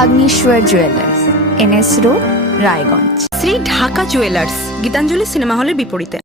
Agnishwar jewellers NS road Raiganj Shri Dhaka jewellers Gitanjali cinema হলের বিপরীতে।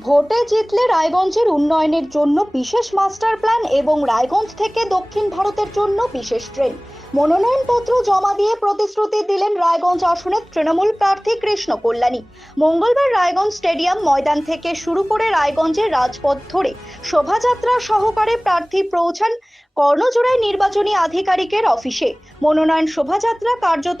ভোটে জিতলে রায়গঞ্জের উন্নয়নের জন্য বিশেষ মাস্টার প্ল্যান এবং রায়গঞ্জ থেকে দক্ষিণ ভারতের জন্য বিশেষ ট্রেন। মনোনয়নপত্র জমা দিয়ে প্রতিশ্রুতি দিলেন রায়গঞ্জ আসনের তৃণমূল প্রার্থী কৃষ্ণ কল্যাণী। মঙ্গলবার রায়গঞ্জ স্টেডিয়াম ময়দান থেকে শুরু করে রায়গঞ্জের রাজপথ ধরে শোভাযাত্রা সহকারে প্রার্থী পৌঁছান কর্ণজোড়ায় নির্বাচনী আধিকারিকের অফিসে মনোনয়ন শোভাযাত্রা কার্যত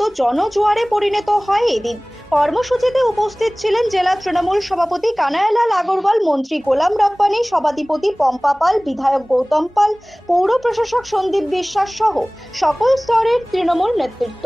জনজোয়ারে পরিণত হয় এদিন। কর্মসূচিতে উপস্থিত ছিলেন জেলা তৃণমূল সভাপতি কানায়ালাল আগরওয়াল, মন্ত্রী গোলাম রব্বানি, সভাধিপতি পম্পা পাল, বিধায়ক গৌতম পাল, পৌর প্রশাসক সন্দীপ বিশ্বাস সহ সকল স্তরের তৃণমূল নেতৃত্ব।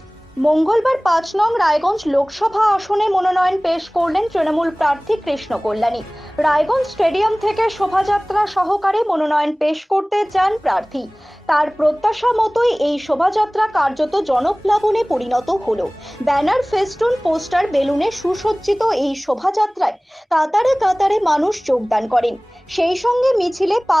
মঙ্গলবার পাঁচ নং রায়গঞ্জ লোকসভা আসনে মনোনয়ন পেশ করলেন তৃণমূল প্রার্থী কৃষ্ণ কল্যাণী। রায়গঞ্জ স্টেডিয়াম থেকে শোভাযাত্রা সহকারে মনোনয়ন পেশ করতে চান প্রার্থী। তার প্রত্যাশা মতোই এই শোভাযাত্রা কার্যত জনপ্লাবনে পরিণত হলো। ব্যানার, ফেস্টুন, পোস্টার, বেলুনে সুসজ্জিত এই শোভাযাত্রায় কাতারে কাতারে মানুষ যোগদান করেন। সেই সঙ্গে মিছিলে পা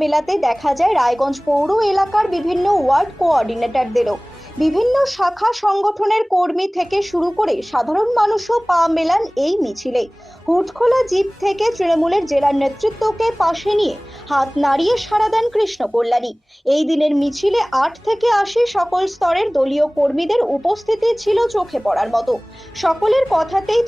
মেলাতে দেখা যায় রায়গঞ্জ পৌর এলাকার বিভিন্ন ওয়ার্ড কোঅর্ডিনেটরদেরও। বিভিন্ন শাখা সংগঠনের কর্মী থেকে শুরু করে সাধারণ মানুষও পা মেলান এই মিছিলে। হুটখোলা জিপ থেকে তৃণমূলের জেলার নেতৃত্বকে পাশে নিয়ে হাত নাড়িয়ে সাড়া দেন কৃষ্ণ কল্যাণী। এই দিনের মিছিলে আট থেকে আশি সকল স্তরের দলীয় কর্মীদের উপস্থিতি ছিল চোখে পড়ার মতো। সকলের কথাতেই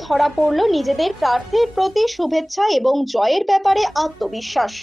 ধরা পড়ল নিজেদের প্রার্থীর প্রতি শুভেচ্ছা এবং জয়ের ব্যাপারে আত্মবিশ্বাস।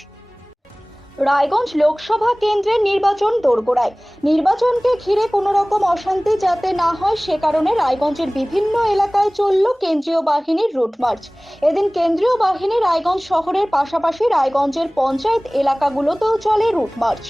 রায়গঞ্জ লোকসভা কেন্দ্রের নির্বাচন দোরগোড়ায়। নির্বাচনকে ঘিরে কোনো রকম অশান্তি যাতে না হয়, সে কারণে রায়গঞ্জের বিভিন্ন এলাকায় চলল কেন্দ্রীয় বাহিনীর রুট মার্চ। এদিন কেন্দ্রীয় বাহিনী রায়গঞ্জ শহরের পাশাপাশি রায়গঞ্জের পঞ্চায়েত এলাকাগুলোতেও চলে রুট মার্চ।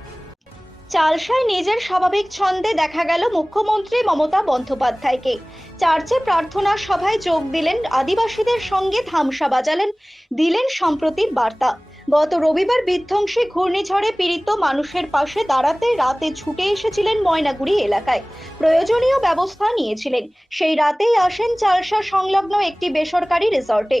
চালসায় নিজের স্বাভাবিক ছন্দে দেখা গেল মুখ্যমন্ত্রী মমতা বন্দ্যোপাধ্যায়কে। চার্চে প্রার্থনা সভায় যোগ দিলেন আদিবাসীদের সঙ্গে থামসা বাজালেন, দিলেন সম্প্রতির বার্তা। গত রবিবার বিধ্বংসী ঘূর্ণিঝড়ে পীড়িত মানুষের পাশে দাঁড়াতে রাতে ছুটে এসেছিলেন ময়নাগুড়ি এলাকায়। প্রয়োজনীয় ব্যবস্থা নিয়েছিলেন। সেই রাতেই আসেন চালসা সংলগ্ন একটি বেসরকারি রিসর্টে।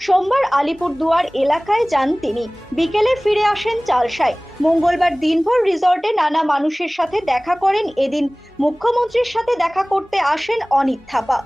সোমবার আলিপুরদুয়ার এলাকায় যান তিনি। বিকেলে ফিরে আসেন চালসায়। মঙ্গলবার দিনভর রিসর্টে নানা মানুষের সাথে দেখা করেন এদিন। মুখ্যমন্ত্রীর সাথে দেখা করতে আসেন অনিত থাপা।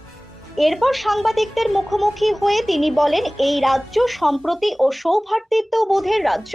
এরপর সাংবাদিকদের মুখোমুখি হয়ে তিনি বলেন, এই রাজ্য সম্প্রতি ও সৌভাতৃত্ব বোধের রাজ্য।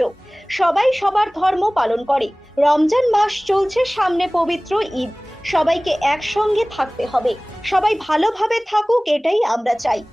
সবাই সবার ধর্ম পালন করে। রমজান মাস চলছে সামনে পবিত্র ঈদ। সবাইকে একসঙ্গে থাকতে হবে। সবাই ভালোভাবে থাকুক, এটাই আমরা চাই।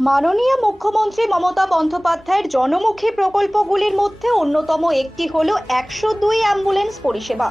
মাননীয় মুখ্যমন্ত্রী মমতা বন্দ্যোপাধ্যায়ের জনমুখী প্রকল্পগুলির মধ্যে অন্যতম একটি হলো একশো দুই অ্যাম্বুলেন্স পরিষেবা।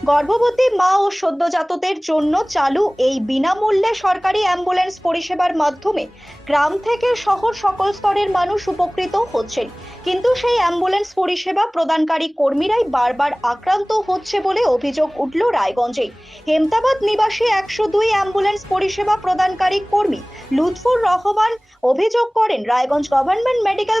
গর্ভবতী মা ও সদ্যজাতদের জন্য চালু এই বিনামূল্যে সরকারি অ্যাম্বুলেন্স পরিষেবার মাধ্যমে গ্রাম থেকে শহর সকল স্তরের মানুষ উপকৃত হচ্ছেন। কিন্তু সেই অ্যাম্বুলেন্স পরিষেবা প্রদানকারী কর্মীরাই বারবার আক্রান্ত হচ্ছে বলে অভিযোগ উঠল রায়গঞ্জে। হেমতাবাদ নিবাসী একশো দুই অ্যাম্বুলেন্স পরিষেবা প্রদানকারী কর্মী লুৎফুর রহমান অভিযোগ করেন, রায়গঞ্জ গভর্নমেন্ট মেডিকেল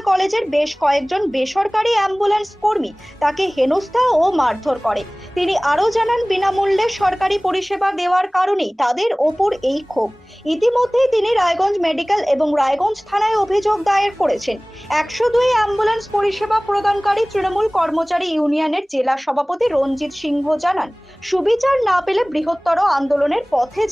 কলেজের বেশ কয়েকজন বেসরকারি অ্যাম্বুলেন্স কর্মী তাকে হেনস্থা ও মারধর করে। তিনি আরও জানান, বিনামূল্যে সরকারি পরিষেবা দেওয়ার কারণেই তাদের ওপর এই ক্ষোভ। ইতিমধ্যেই তিনি রায়গঞ্জ মেডিকেল এবং রায়গঞ্জ থানায় অভিযোগ দায়ের করেছেন। একশো দুই অ্যাম্বুলেন্স পরিষেবা প্রদানকারী তৃণমূল কর্মচারী ইউনিয়নের জেলা সভাপতি রঞ্জিত সিংহ জানান, সুবিচার না পেলে বৃহত্তর আন্দোলনের পথে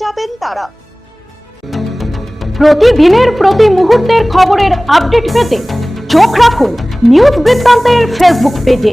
যাবেন তারা। প্রতিদিনের প্রতি মুহূর্তের খবরের আপডেট পেতে চোখ রাখুন নিউজ বৃত্তান্তের ফেসবুক পেজে।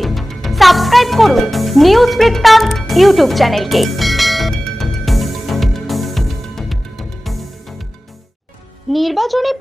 সাবস্ক্রাইব করুন। নিউজ বৃত্তান্ত ইউটিউব চ্যানেলকে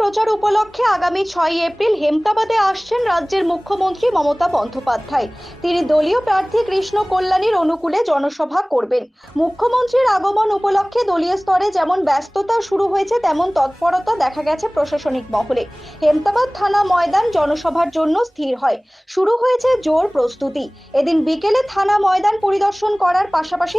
প্রচার উপলক্ষে আগামী ছয় এপ্রিল হেমতাবাদে আসছেন রাজ্যের মুখ্যমন্ত্রী মমতা বন্দ্যোপাধ্যায়। তিনি দলীয় প্রার্থী কৃষ্ণ কল্যাণীর অনুকূলে জনসভা করবেন। মুখ্যমন্ত্রীর আগমন উপলক্ষে দলীয় স্তরে যেমন ব্যস্ততা শুরু হয়েছে, তেমন তৎপরতা দেখা গেছে প্রশাসনিক মহলে। হেমতাবাদ থানা ময়দান জনসভার জন্য স্থির হয়। শুরু হয়েছে জোর প্রস্তুতি। এদিন বিকেলে থানা ময়দান পরিদর্শন করার পাশাপাশি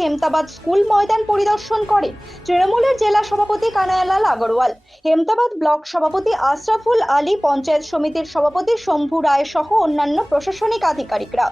হেমতাবাদ স্কুল ময়দান পরিদর্শন করেন তৃণমূলের জেলা সভাপতি কানায়ালাল আগরওয়াল। হেমতাবাদ ব্লক সভাপতি আশরাফুল আলী, পঞ্চায়েত সমিতির সভাপতি শম্ভু রায় সহ অন্যান্য প্রশাসনিক আধিকারিকরা।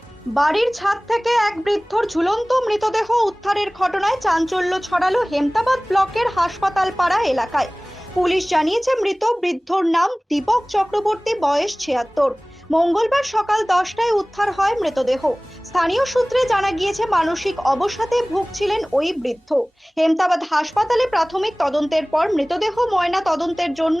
বাড়ির ছাদ থেকে এক বৃদ্ধর ঝুলন্ত মৃতদেহ উদ্ধারের ঘটনায় চাঞ্চল্য ছড়ালো হেমতাবাদ ব্লকের হাসপাতাল পাড়া এলাকায়। পুলিশ জানিয়েছে, মৃত বৃদ্ধর নাম দীপক চক্রবর্তী, বয়স ছিয়াত্তর। মঙ্গলবার সকাল দশটায় উদ্ধার হয় মৃতদেহ। স্থানীয় সূত্রে জানা গিয়েছে, মানসিক অবসাদে ভুগছিলেন ওই বৃদ্ধ। হেমতাবাদ হাসপাতালে প্রাথমিক তদন্তের পর মৃতদেহ ময়না তদন্তের জন্য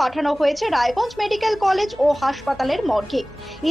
পাঠানো হয়েছে রায়গঞ্জ মেডিকেল কলেজ ও হাসপাতালের মর্গে।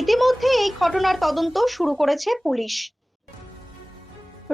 ইতিমধ্যে এই ঘটনার তদন্ত শুরু করেছে পুলিশ।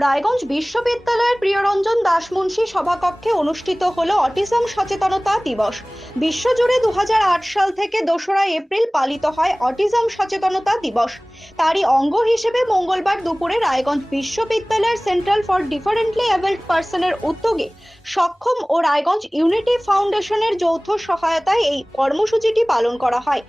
রায়গঞ্জ বিশ্ববিদ্যালয়ের প্রিয়রঞ্জন দাসমুন্সি সভাকক্ষে অনুষ্ঠিত হলো অটিজম সচেতনতা দিবস। বিশ্বজুড়ে দু হাজার আট সাল থেকে দোসরা এপ্রিল পালিত হয় অটিজম সচেতনতা দিবস। তারই অঙ্গ হিসেবে মঙ্গলবার দুপুরে রায়গঞ্জ বিশ্ববিদ্যালয়ের সেন্ট্রাল ফর ডিফারেন্টলি অ্যাবেল্ড পার্সনের উদ্যোগে সক্ষম ও রায়গঞ্জ ইউনিটি ফাউন্ডেশনের যৌথ সহায়তায় এই কর্মসূচিটি পালন করা হয়।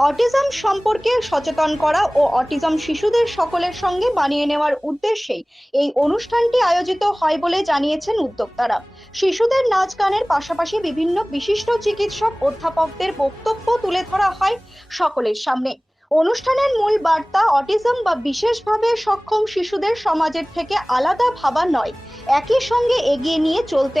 অটিজম সম্পর্কে সচেতন করা ও অটিজম শিশুদের সকলের সঙ্গে বানিয়ে নেওয়ার উদ্দেশ্যেই এই অনুষ্ঠানটি আয়োজিত হয় বলে জানিয়েছেন উদ্যোক্তারা। শিশুদের নাচ গানের পাশাপাশি বিভিন্ন বিশিষ্ট চিকিৎসক অধ্যাপকদের বক্তব্য তুলে ধরা হয় সকলের সামনে। অনুষ্ঠানের মূল বার্তা অটিজম বা বিশেষভাবে সক্ষম শিশুদের সমাজের থেকে আলাদা ভাবা নয়, একই সঙ্গে এগিয়ে নিয়ে চলতে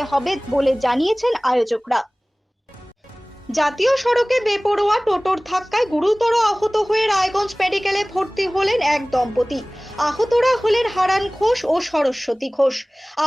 হবে বলে জানিয়েছেন আয়োজকরা। জাতীয় সড়কে বেপরোয়া টোটোর ধাক্কায় গুরুতর আহত হয়ে রায়গঞ্জ মেডিকেলে ভর্তি হলেন এক দম্পতি। আহতরা হলেন হারান ঘোষ ও সরস্বতী ঘোষ।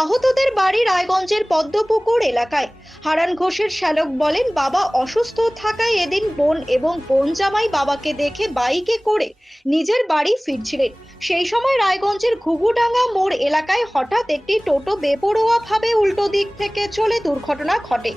আহতদের বাড়ি রায়গঞ্জের পদ্মপুকুর এলাকায়। হারান ঘোষের শ্যালক বলেন, বাবা অসুস্থ থাকায় এদিন বোন এবং বোন জামাই বাবাকে দেখে বাইকে করে নিজের বাড়ি ফিরছিলেন। সেই সময় রায়গঞ্জের ঘুঘুডাঙ্গা মোড় এলাকায় হঠাৎ একটি টোটো বেপরোয়া ভাবে উল্টো দিক থেকে চলে দুর্ঘটনা ঘটে।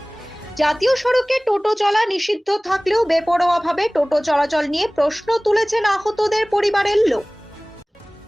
জাতীয় সড়কে টোটো চলা নিষিদ্ধ থাকলেও বেপরোয়াভাবে টোটো চলাচল নিয়ে প্রশ্ন তুলেছেন আহতদের পরিবারের লোক।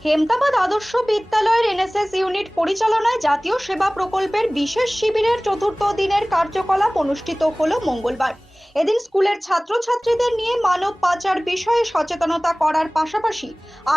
হেমতাবাদ আদর্শ বিদ্যালয়ের এনএসএস ইউনিট পরিচালনায় জাতীয় সেবা প্রকল্পের বিশেষ শিবিরের চতুর্থ দিনের কার্যকলাপ অনুষ্ঠিত হলো মঙ্গলবার। এদিন স্কুলের ছাত্রছাত্রীদের নিয়ে মানব পাচার বিষয়ে সচেতনতা করার পাশাপাশি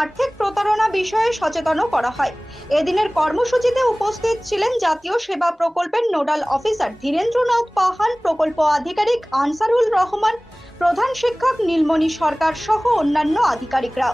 আর্থিক প্রতারণা বিষয়ে সচেতনও করা হয়। এদিনের কর্মসূচিতে উপস্থিত ছিলেন জাতীয় সেবা প্রকল্পের নোডাল অফিসার ধীরেন্দ্রনাথ পাহান, প্রকল্প আধিকারিক আনসারুল রহমান, প্রধান শিক্ষক নীলমণি সরকার সহ অন্যান্য আধিকারিকরা।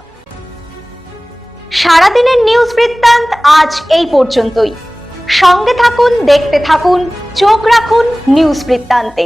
সারাদিনের নিউজ বৃত্তান্ত আজ এই পর্যন্তই। সঙ্গে থাকুন, দেখতে থাকুন, চোখ রাখুন নিউজ বৃত্তান্তে।